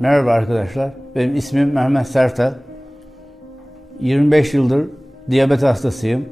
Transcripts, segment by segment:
Merhaba arkadaşlar. Benim ismim Mehmet Sertel. 25 yıldır diyabet hastasıyım.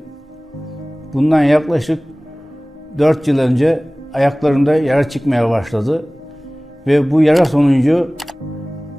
Bundan yaklaşık 4 yıl önce ayaklarımda yara çıkmaya başladı. Ve bu yara sonucu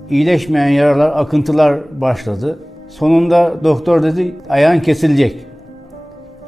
iyileşmeyen yaralar, akıntılar başladı. Sonunda doktor dedi ayağın kesilecek.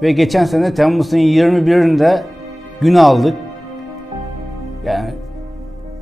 Ve geçen sene Temmuz'un 21'inde gün aldık. Yani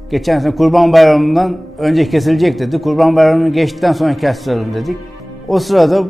geçen sene Kurban Bayramı'ndan önce kesilecek dedi. Kurban Bayramı'nı geçtikten sonra kestirelim dedik. O sırada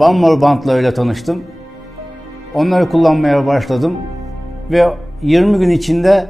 One More bantlarıyla tanıştım. Onları kullanmaya başladım. Ve 20 gün içinde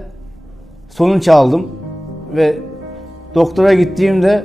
sonuç aldım. Ve doktora gittiğimde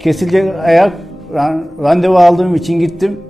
kesilecek ayak ran- randevu aldığım için gittim.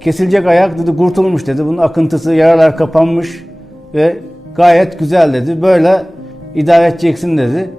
Kesilecek ayak dedi kurtulmuş dedi. Bunun akıntısı, yaralar kapanmış ve gayet güzel dedi. Böyle idare edeceksin dedi.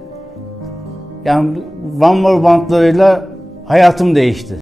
Yani One More bantlarıyla hayatım değişti.